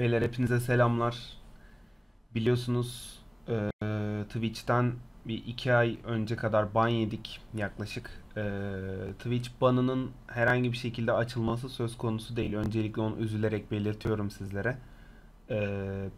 Beyler hepinize selamlar. Biliyorsunuz eee, Twitch'ten bir iki ay önce kadar ban yedik yaklaşık. Eee, Twitch banının herhangi bir şekilde açılması söz konusu değil. Öncelikle onu üzülerek belirtiyorum sizlere. Eee,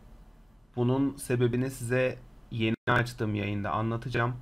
bunun sebebini size yeni açtığım yayında anlatacağım.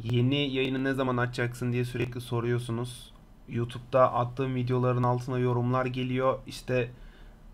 Yeni yayını ne zaman açacaksın diye sürekli soruyorsunuz. YouTube'da attığım videoların altına yorumlar geliyor. İşte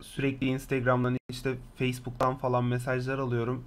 sürekli Instagram'dan işte Facebook'tan falan mesajlar alıyorum.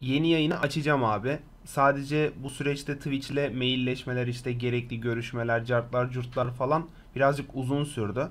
Yeni yayını açacağım abi. Sadece bu süreçte Twitch ile mailleşmeler işte gerekli görüşmeler, cartlar, curtlar falan birazcık uzun sürdü.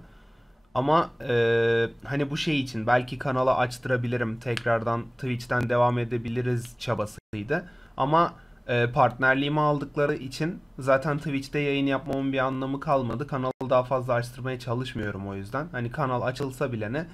Ama eee, hani bu şey için belki kanala açtırabilirim tekrardan Twitch'ten devam edebiliriz çabasıydı. Ama partnerliğimi aldıkları için zaten Twitch'te yayın yapmamın bir anlamı kalmadı. Kanalı daha fazla açtırmaya çalışmıyorum o yüzden. Hani kanal açılsa bile ne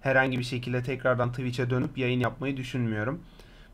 herhangi bir şekilde tekrardan Twitch'e dönüp yayın yapmayı düşünmüyorum.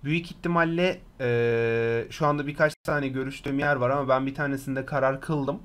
Büyük ihtimalle eee, şu anda birkaç tane görüştüğüm yer var ama ben bir tanesinde karar kıldım.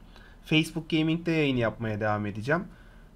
Facebook Gaming'de yayın yapmaya devam edeceğim.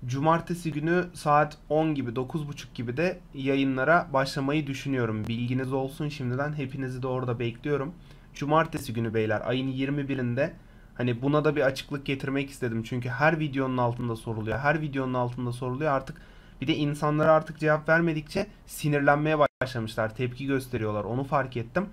Cumartesi günü saat 10 gibi 9.30 gibi de yayınlara başlamayı düşünüyorum. Bilginiz olsun şimdiden. Hepinizi de orada bekliyorum. Cumartesi günü beyler ayın 21'inde hani buna da bir açıklık getirmek istedim. Çünkü her videonun altında soruluyor. Her videonun altında soruluyor. Artık bir de insanlara artık cevap vermedikçe sinirlenmeye başlamışlar. Tepki gösteriyorlar. Onu fark ettim.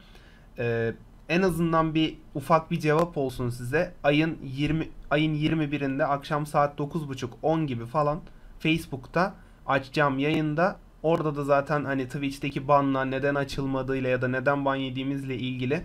Ee, en azından bir ufak bir cevap olsun size. Ayın 20 ayın 21'inde akşam saat 9.30-10 gibi falan Facebook'ta açacağım yayında. Orada da zaten hani Twitch'teki banla neden açılmadığıyla ya da neden ban yediğimizle ilgili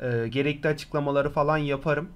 e, gerekli açıklamaları falan yaparım.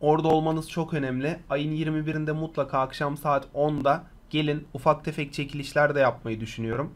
Orada olmanız çok önemli. Ayın 21'inde mutlaka akşam saat 10'da gelin. Ufak tefek çekilişler de yapmayı düşünüyorum.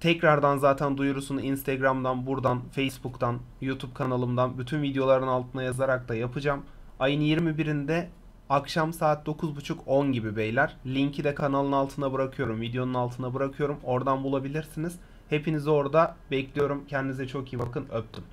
Tekrardan zaten duyurusunu Instagram'dan, buradan, Facebook'tan, YouTube kanalımdan bütün videoların altına yazarak da yapacağım. Ayın 21'inde akşam saat 9.30-10 gibi beyler. Linki de kanalın altına bırakıyorum, videonun altına bırakıyorum. Oradan bulabilirsiniz. Hepinizi orada bekliyorum. Kendinize çok iyi bakın. Öptüm.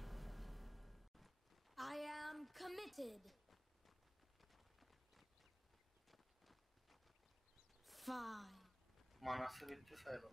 Manası bitti sayılır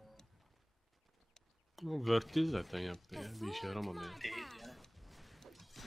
Word değil zaten yaptı ya. Bir işe yaramadı ya. Değil ya.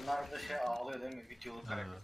Bunlar da şey ağlıyor değil mi? Videolu karakter.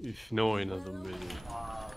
Üf ne oynadım böyle. Vallahi.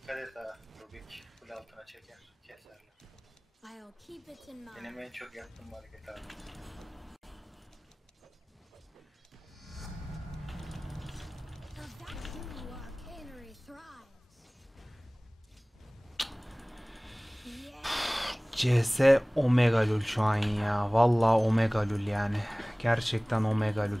CS Omega Lul şu an ya. Vallahi Omega Lul yani. Gerçekten Omega Lul.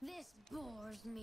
This bores me.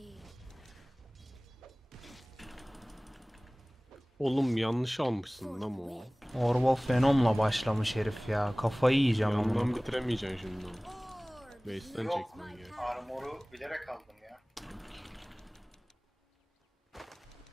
Oğlum yanlış almışsın lan o. Orwell Phenom'la başlamış herif ya. Kafayı yiyeceğim Yandan onu. bitiremeyeceksin şimdi onu. Yok. çekmen gerek. Armoru bilerek aldım ya.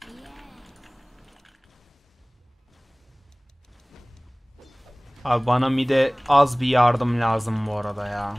Yes. Abi bana mide az bir yardım lazım bu arada ya.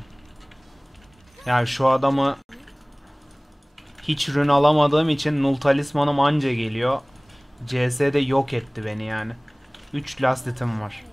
Yani şu adamı hiç rün alamadığım için Null Talisman'ım anca geliyor. CS'de yok etti beni yani. 3 last hit'im var.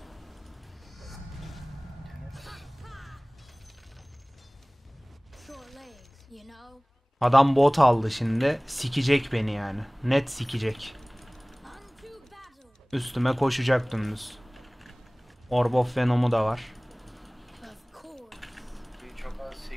Adam bot aldı şimdi. Sikecek beni yani. Net sikecek. Üstüme koşacak dümdüz. Orb of Venom'u da var. Çok az.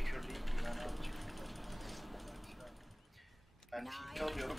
Ben tilt alıyorum.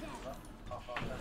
Kafamda.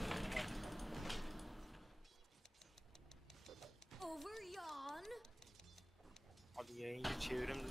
Hadi yayıncı çevirim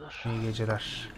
geceler. İyi geceler.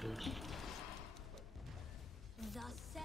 Thus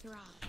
and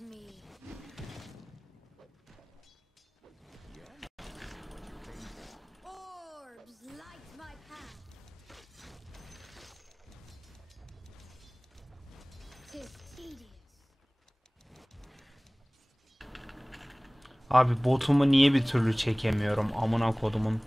me. Orbs light my path. Tis tedious. Abi botumu niye bir türlü çekemiyorum amına kodumun.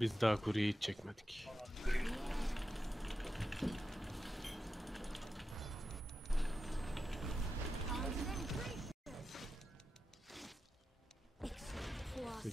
Biz daha kurye hiç çekmedik.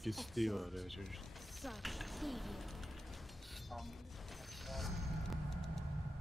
8 isteği var ya çocuk.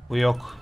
Bu yok.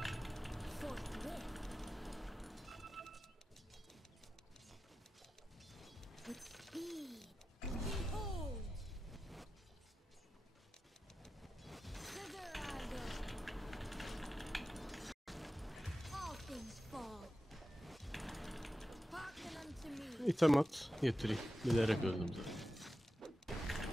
İtem at getireyim. Bilerek öldüm zaten.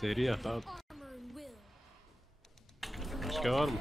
Seri yat abi. Başka var mı?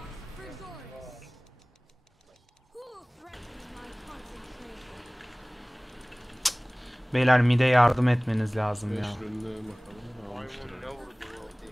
Beyler mide yardım etmeniz lazım 5 ya. ründe bakalım. Almıştır herhalde. dedi.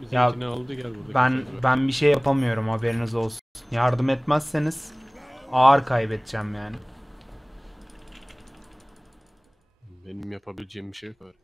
Bizimkini aldı gel burada. Ben ben bir şey yapamıyorum haberiniz olsun. Yardım etmezseniz ağır kaybedeceğim yani. Benim yapabileceğim bir şey yok abi.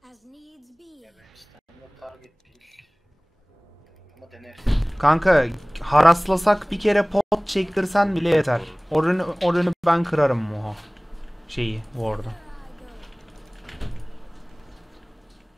Kanka haraslasak bir kere pot çektirsen bile yeter. Orunu, orunu ben kırarım muha. Şeyi ward'u.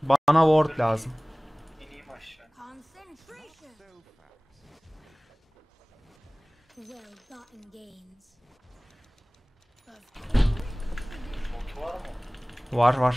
Bana ward lazım. Var? Var var.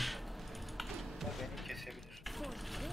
Ha, beni kesebilir. forthwith.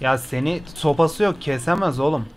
Ya seni sopası yok kesemez oğlum.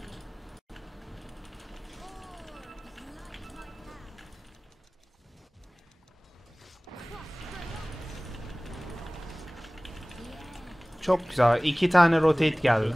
Çok güzel. İki tane rotate geldi.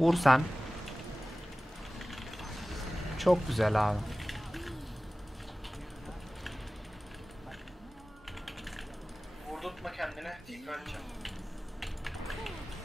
Vur sen. Çok güzel abi.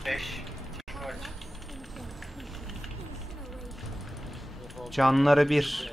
5. Tekrar açacağım. incineration. Canları bir.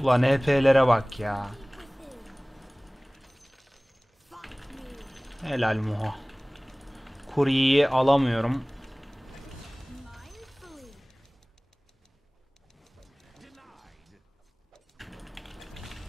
Ulan EP'lere bak ya. Helal muha. Kuryeyi alamıyorum. Mindfully.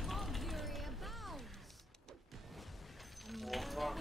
All fury abounds. And Ward well var mı?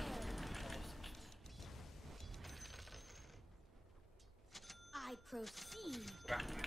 I proceed. Bırakmıyor.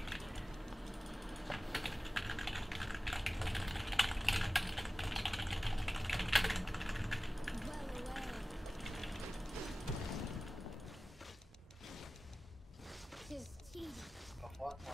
Well away. Tis tedious. Kafa atma.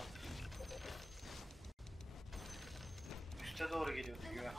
Üste doğru geliyordu güven.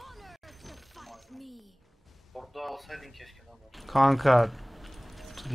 Orada alsaydın keşke lan. Kanka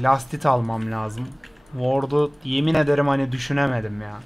lastit almam lazım. Ward'u yemin ederim hani düşünemedim ya.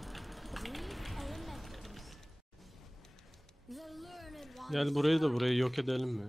Gel burayı da burayı yok edelim mi?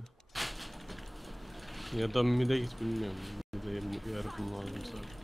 Ya da mid'e git bilmiyorum. Mid'e yardım lazım sadece.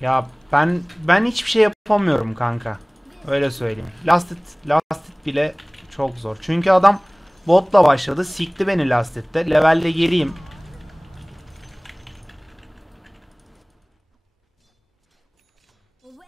Ya ben ben hiçbir şey yapamıyorum kanka. Öyle söyleyeyim. Lastit lastit bile çok zor. Çünkü adam botla başladı. Sikti beni last hit'te. Levelde geriyim.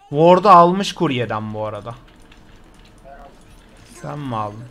Ward'u almış kuryeden bu arada. Sen mi aldın?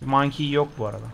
Monkey yok bu arada.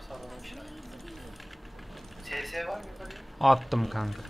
Varsa alalım TS var mı yukarıya? Attım kanka.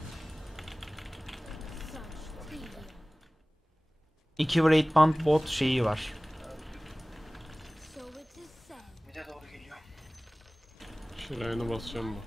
2 Wraith Band bot şeyi var. Bir de doğru geliyor. Şuraya basacağım bu.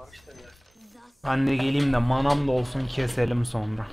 Var işte biraz. Thus Ben de geleyim de manam da olsun keselim sonra.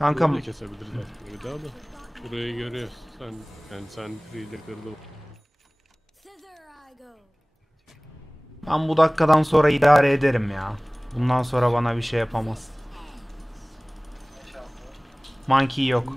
Kankam Bunu kesebiliriz aslında bir daha da. Burayı görüyoruz. Sen, yani sen Free'de kırdı. Ben bu dakikadan sonra idare ederim ya. Bundan sonra bana bir şey yapamaz. Monkey yok.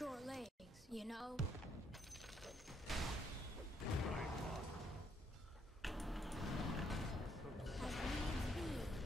Short legs, you know.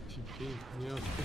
Tipi niye attın?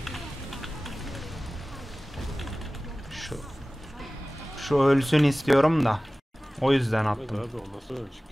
Şu şu ölsün istiyorum da. O yüzden Evet attım. abi o nasıl ölecek?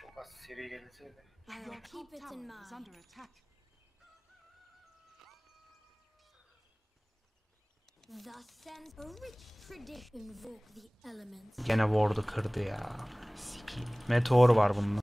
Çok az seri gelirse de. Gene ward'u kırdı ya. Sikeyim. Meteor var bunda.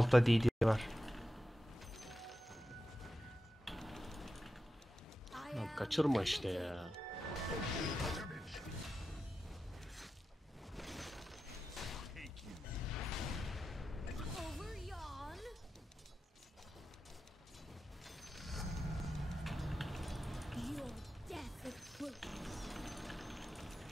Altta DD var. Kaçırma işte ya.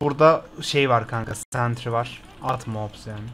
Burada şey var kanka. Sentry var. Atma ops yani.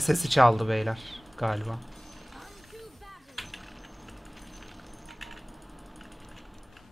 SS'i çaldı beyler galiba.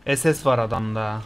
SS var adamda.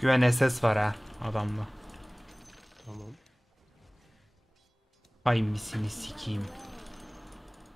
Güven SS var ha adamda. Tamam. Ay misini sikeyim.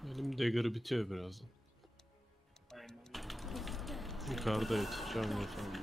Benim dagger bitiyor birazdan. Yukarıda yetişeceğim efendim.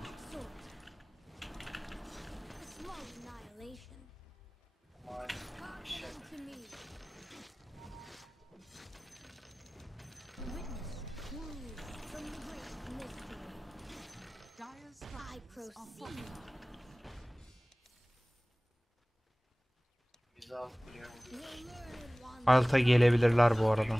Alta gelebilirler bu arada.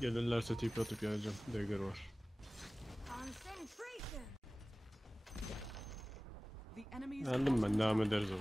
Gelirlerse tip atıp geleceğim. Dagger var. Geldim ben devam ederiz o.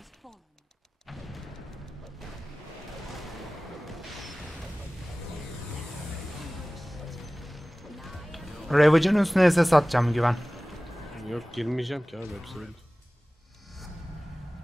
Ravage'ın üstüne SS atacağım güven. Yok girmeyeceğim ki abi hepsi öldü.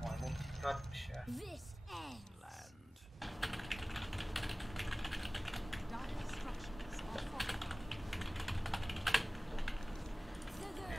Maymun ya.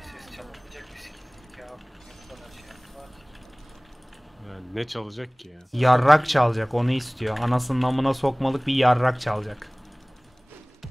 Ses çalınacak bir. Ne kadar şey. Yani ne çalacak ki ya? Yarrak çalacak onu istiyor. Anasının amına sokmalık bir yarrak çalacak.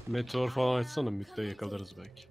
Meteor falan açsana midde yakalarız belki.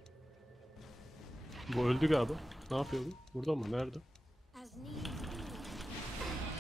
Bu öldü galiba. Ne yapıyor bu? Burada mı? Nerede?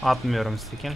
Atmıyorum stick'in.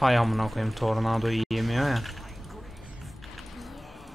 Hay amına koyayım tornado yiyemiyor ya.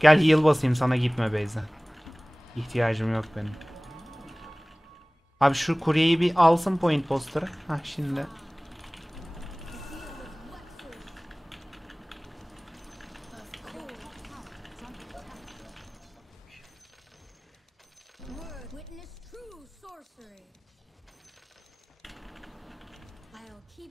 Gel heal basayım sana gitme Beyza. İhtiyacım yok benim. Abi şu kuryeyi bir alsın point poster'ı. Hah şimdi.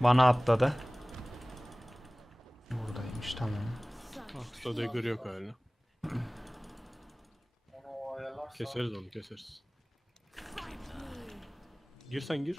Bana atladı. Buradaymış tamam. Ah, dagger yok hala. Keseriz onu keseriz. Gir sen gir.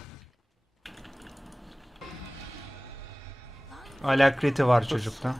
Alakriti var çocukta.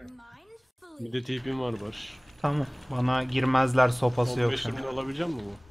Mindfully. Midde TP'm var Barış. Tamam. Bana girmezler sopası yok 15 şu an. ürünü alabilecek mi bu?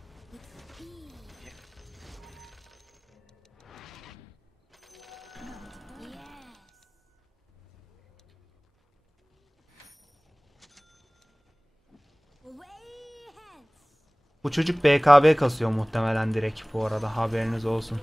Bu çocuk BKB kasıyor muhtemelen direkt bu arada haberiniz olsun.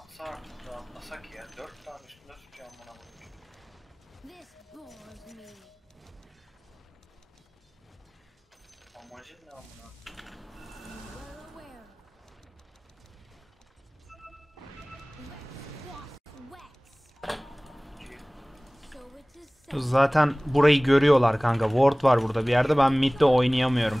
Zaten burayı görüyorlar kanka. Ward var burada bir yerde. Ben midde oynayamıyorum.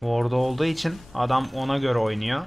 Ward olduğu için adam ona göre oynuyor.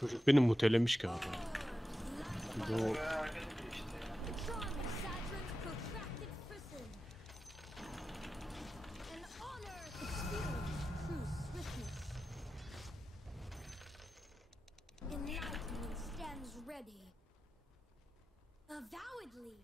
Çocuk beni mutelemiş galiba.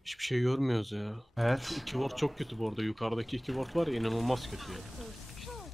Hiçbir şey görmüyoruz ya. Evet. İki ward çok kötü bu arada. Yukarıdaki iki ward var ya inanılmaz kötü ya.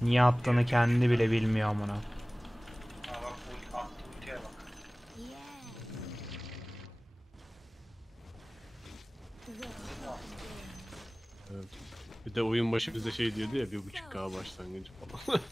Niye attığını kendi bile bilmiyor amına. Evet. Bir de oyun başı bize şey diyordu ya bir buçuk K başlangıcı falan.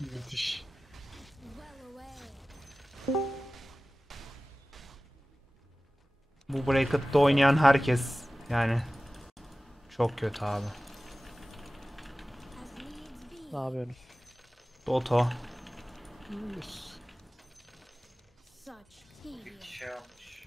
Müthiş. Bu bracket'ta oynayan herkes yani çok kötü abi. Ne yapıyorsunuz? Doto. Şey almış.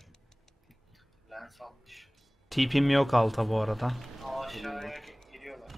Lens almış. TP'm yok alta bu arada. Aşağıya giriyorlar.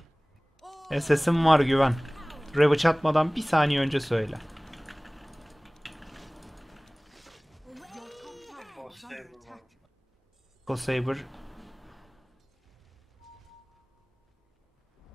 SS'im var güven. Ravage atmadan bir saniye önce söyle. O stable var. Go Saber.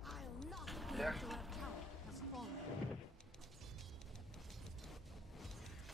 I'll not be Yeah. interrupted. Has fallen.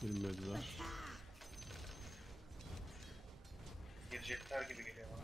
Bilmediler. Girecekler gibi geliyor bana.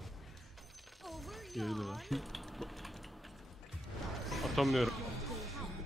Girdiler. Atamıyorum.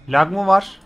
Lag mı var?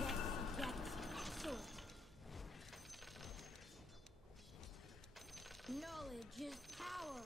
Rest gets short. Knowledge is power.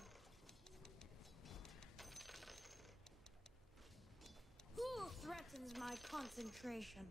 shortens my concentration.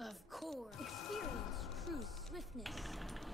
Of course. Experience true swiftness.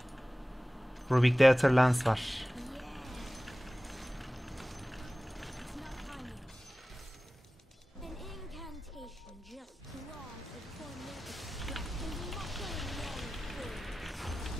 Rubik Theater Lens var.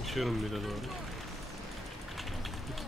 Uçuyorum bir de doğru.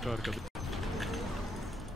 Bir arkada.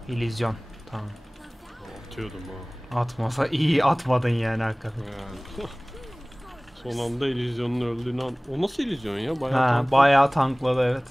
İllüzyon. Tamam. Atıyordum ha. Atmasa iyi atmadın yani hakikaten. Yani. Son anda illüzyonun öldüğünü an... O nasıl illüzyon ya? Bayağı Ha, tank- bayağı tankladı evet.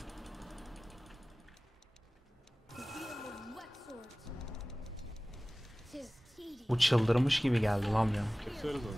Bu çıldırmış gibi geldi lan ya. Keseriz onu.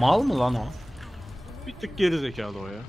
Mal mı lan o? Bir tık geri zekalı o ya.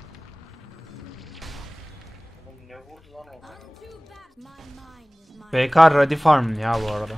BK Ready Farm ya bu arada.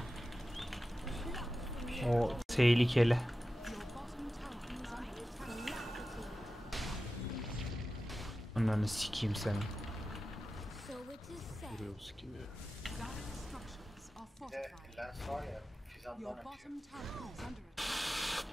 O tehlikeli. Ananı sikeyim senin.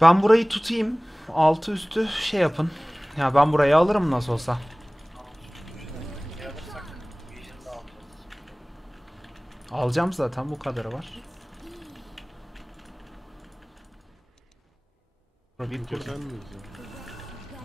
Ben burayı tutayım. Altı üstü şey yapın. Ya ben burayı alırım nasıl olsa. Alacağım zaten bu kadarı var.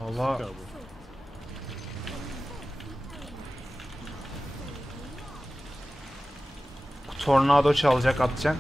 Allah tornado çalacak atacak.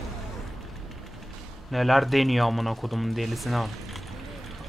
Neler deniyor amına kodumun delisine bak.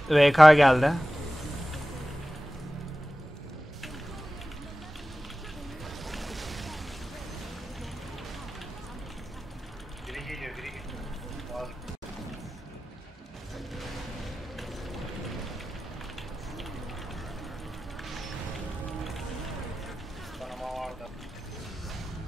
VK geldi. Biri geliyor, biri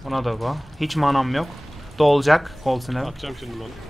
geliyor. Da go. Hiç manam yok. Dolacak Colts'ine. Atacağım şimdi ben.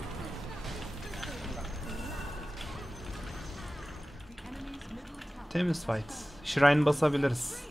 Temiz fight. Shrine basabiliriz.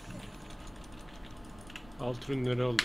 Alt ürünleri al.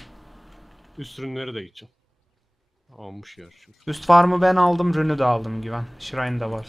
Üst ürünleri de gideceğim. Almış yer çünkü. Üst farmı ben aldım, rünü de aldım güven. Shrine de var.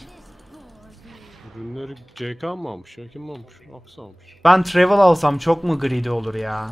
Ürünleri CK mı almış ya? Kim almış? Aksa almış. Ben travel alsam çok mu greedy olur ya?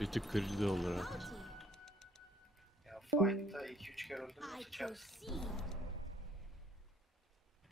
Bir tık kırıcı olur ha. Ya fight'ta 2-3 kere öldüm sıçar. proceed. Item olarak geride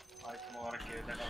kalmış.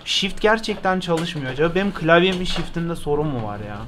Shift gerçekten çalışmıyor. Acaba benim klavyemin shift'inde sorun mu var ya?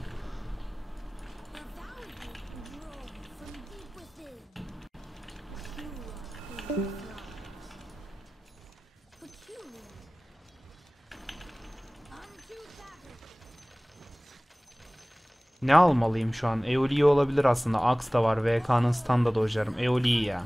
Ne almalıyım şu an? Eoli olabilir aslında. Axe da var. VK'nın standa dojlarım. Eoli ya.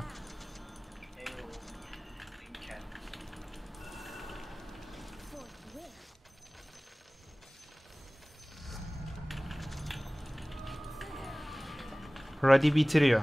Radi bitiriyor.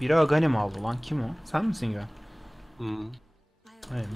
Biri Agani mi aldı lan? Kim o? Sen misin Güven? Hı. Hayır.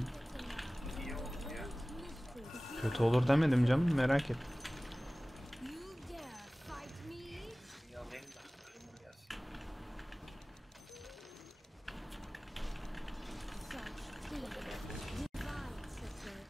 Ya. Kötü olur demedim canım. Merak et.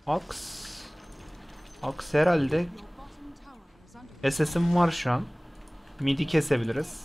Axe. Axe herhalde SS'im var şu an. Midi kesebiliriz.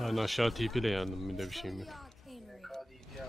Yani aşağı TP ile yendim bir de bir şeyim yok. Arcanery. KD'yi ya. I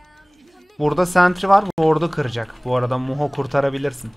am committed. Burada sentry var. Ward'u kıracak. Bu arada Muho kurtarabilirsin.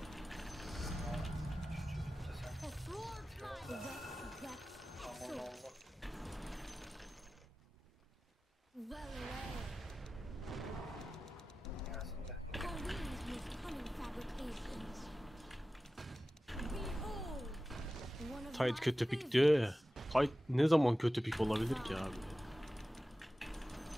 My kötü pik diyor ya. Tight ne zaman kötü pik olabilir ki abi?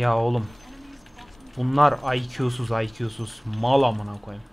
Ya oğlum. Bunlar IQ'suz IQ'suz. Mal amına koyayım.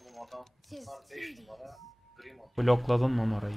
Oğlum adam. Bunlar 5 numara. Grim oldu. Blokladın mı orayı?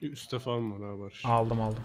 Üste falan var ha Barış. Aldım aldım.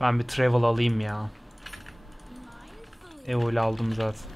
Ben bir travel alayım ya. Mindfully. Evo ile aldım zaten.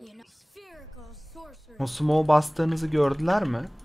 Witness true sorcery. Gördüler So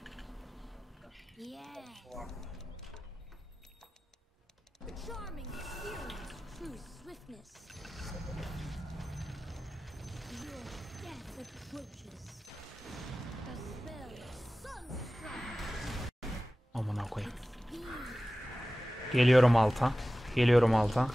Geliyorum alta. Geliyorum alta.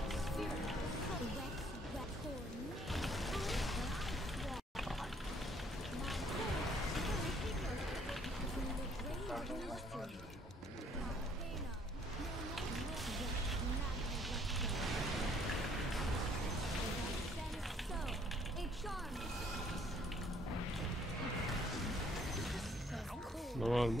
Ne var mı?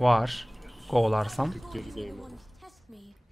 Var. Kovalarsam. Tık gerideyim.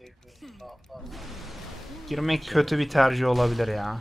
Bekliyorsun, daha- daha- Girmek kötü bir tercih olabilir ya.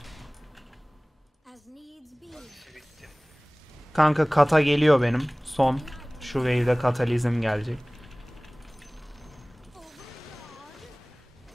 Kanka kata geliyor benim. Son. Şu wave'de katalizm gelecek.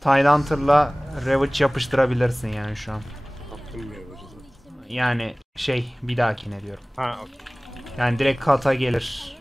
Tidehunter'la Ravage yapıştırabilirsin yani şu an. Yani şey bir dahakine diyorum. Ha okey. Yani direkt kata gelir.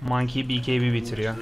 Monkey BKB bitiriyor.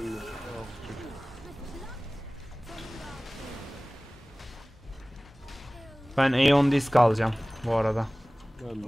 Ben Aeon Disc alacağım bu arada. Ben de.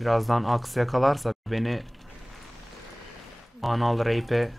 Birazdan Axe yakalarsa beni anal rape'e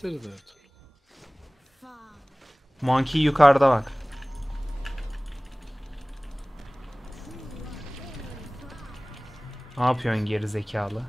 Keseriz evet. Monkey yukarıda bak. Ne yapıyorsun geri zekalı?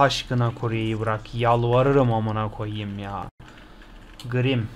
Allah aşkına Kore'yi bırak. Yalvarırım amına koyayım ya. Grim.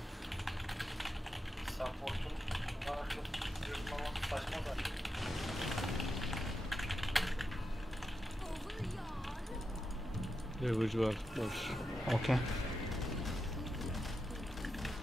Leverage var. Barış. Okey.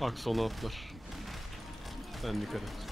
Aksona atlar. Sen dikkat et.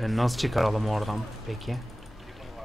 Seni nasıl çıkaralım oradan peki?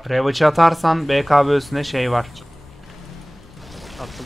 Ravage atarsan BKB üstüne şey var. Attım.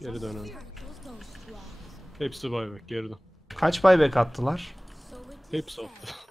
Geri dönelim. Hepsi buyback geri dön. Kaç buyback attılar? Hepsi attı.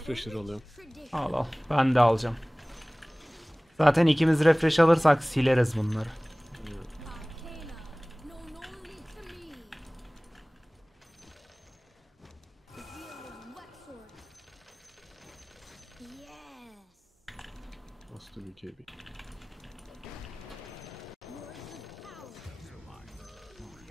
Refresher alıyorum. Al al. Ben de alacağım. Zaten ikimiz refresh alırsak sileriz bunları. Arcana, known only to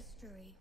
history.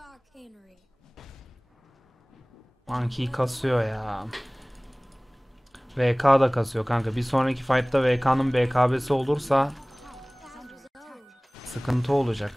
Arcanery. Monkey kasıyor ya. VK da kasıyor kanka. Bir sonraki fight'ta VK'nın BKB'si olursa sıkıntı olacak.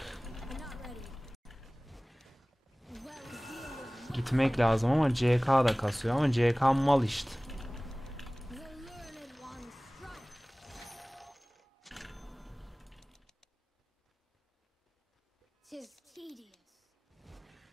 Gitmek lazım ama CK da kasıyor ama CK mal işte.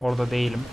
Orada değilim.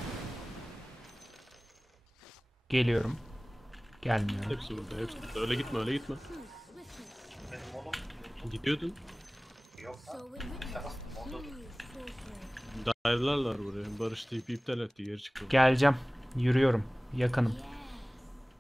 Geliyorum. Gelmiyorum. Hepsi burada, hepsi burada. Öyle gitme, öyle gitme. Benim oğlum Gidiyordun. yok lan. Sen. Dive'larlar buraya. Barış TP iptal etti, geri çıktı. Geleceğim. Yürüyorum. Yakınım.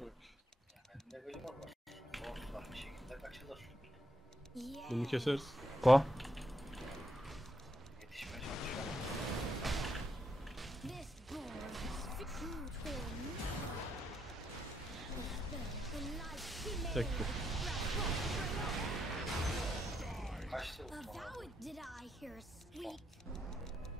Benim de böyle var. Dostlar bir şekilde kaçılır. Yes. Bunu keseriz. Go. Exor.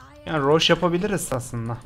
I Yani Roche yapabiliriz aslında.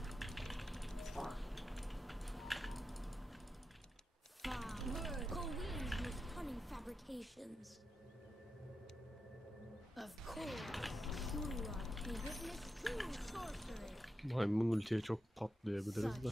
Ultiye çok patlayabiliriz de.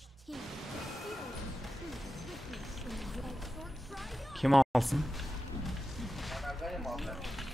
Kim alsın?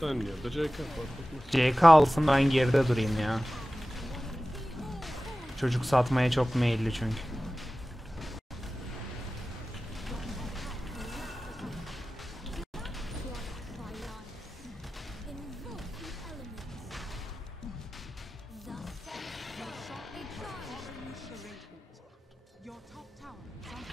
Sen ya da etmez. CK alsın ben geride durayım ya. Çocuk satmaya çok meyilli çünkü.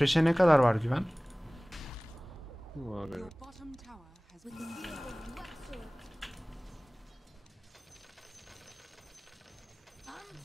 Refresh'e ne kadar var güven? Var. Unto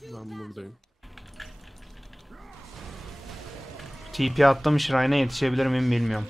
Ben buradayım. TP attım Shrine'a yetişebilir miyim bilmiyorum.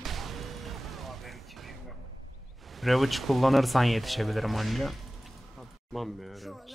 Ravage kullanırsan yetişebilirim anca. Tamam ya. Short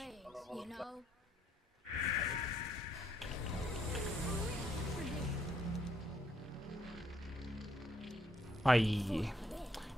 Ay.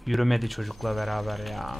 Yürümedi çocukla beraber ya.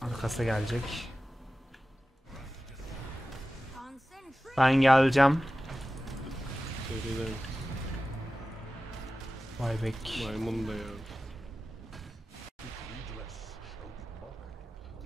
Arkası gelecek. Ben geleceğim. Vay bek. maymun da ya.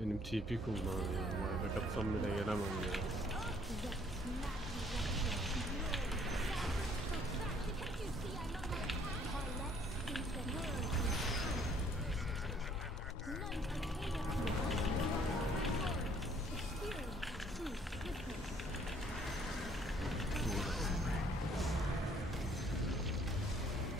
Benim TP kullanıyor ya. Mayback atsam bile gelemem ya.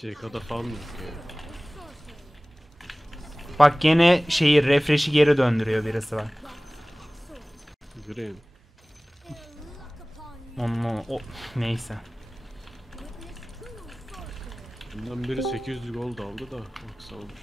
CK'da falan ya. Bak gene şeyi refresh'i geri döndürüyor birisi bak. Green. Onu o neyse. Bundan biri 800 gold aldı da Max almış.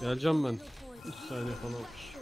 Geleceğim ben. 3 saniye falan var.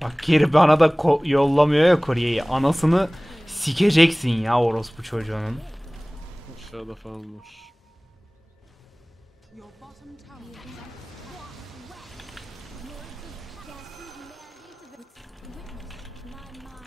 Bak geri bana da yollamıyor ya kuryeyi. Anasını sikeceksin ya orospu çocuğunun. Aşağıda falan var.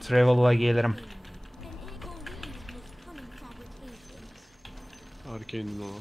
Travel'la gelirim. Arcane'in o.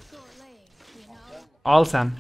Al sen.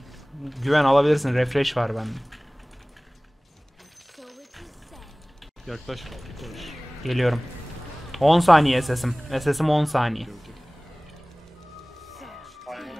Güven alabilirsin. Refresh var bende. Yaklaş. Geliyorum. 10 saniye SS'im. SS'im 10 saniye.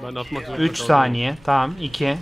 Ben atmak zorunda 3 kaldım. saniye. Tamam. 2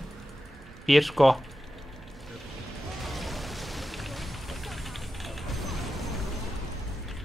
1 go.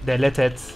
Delete et.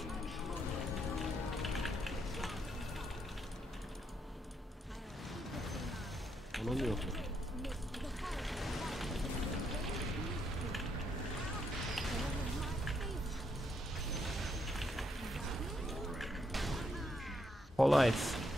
polite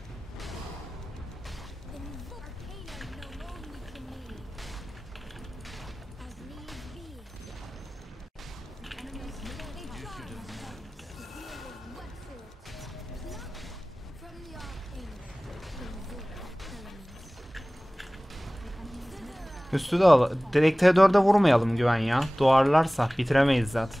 Üstü de al. Direkt T4'e vurmayalım güven ya. Doğarlarsa bitiremeyiz zaten.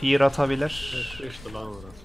Fear atabilir. Refresh'ti lan orası.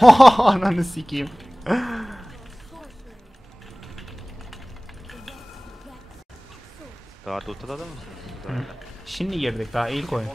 Ananı sikeyim. Dota'da da mısınız? Şimdi girdik daha ilk oyun.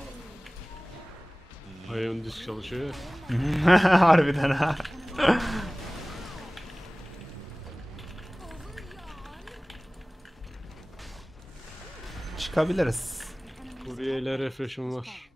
Ion disk çalışıyor ya. Harbiden ha. Çıkabiliriz. Kurye ile refresh'im var.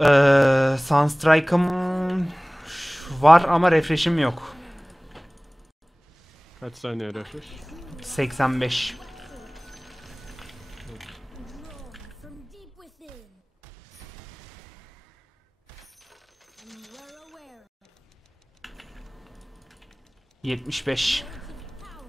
Ee, Sunstrike'ım var ama refresh'im yok. Kaç saniye refresh? 85. 75. power.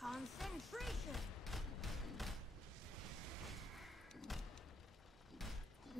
Concentration.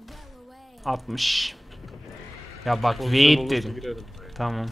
Well away. 60. Ya bak Pozisyon wait dedim. girerim. Tamam.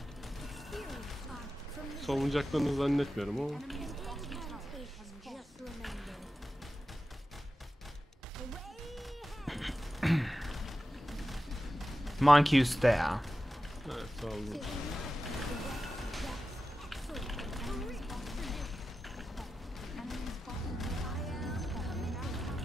Savunacaklarını zannetmiyorum ama. Monkey üstte ya. Sağ olun.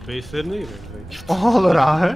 Base'lerine girelim. Olur abi.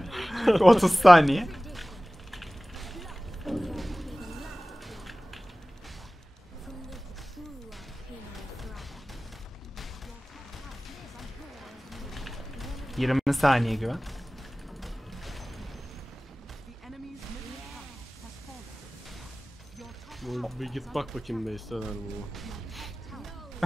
30 saniye. 20 saniye güven. Bir git bak bakayım mi bu.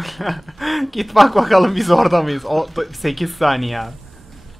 Git bak bakalım biz orada mıyız? O 8 saniye.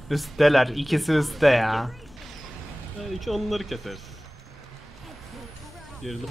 Üstteler. ikisi üstte ya. Belki onları keseriz. Girdim.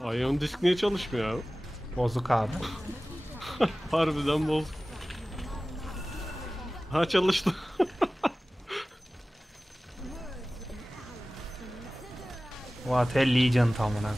Ion disk niye çalışmıyor abi? Bozuk abi. Harbiden bozuk. Ha çalıştı. What a legend amına.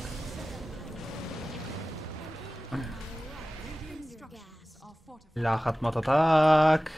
Structures are fortified. Lahat matatak.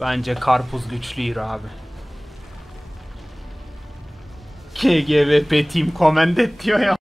Bence karpuz güçlüyür abi. KGVP Team Command diyor ya.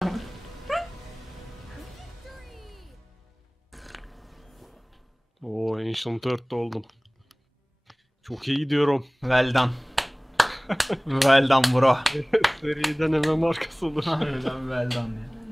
Ancient Earth'te oldum. Çok iyi gidiyorum. Well done. well done bro. Seriden hemen markası olur. Harbiden well done ya.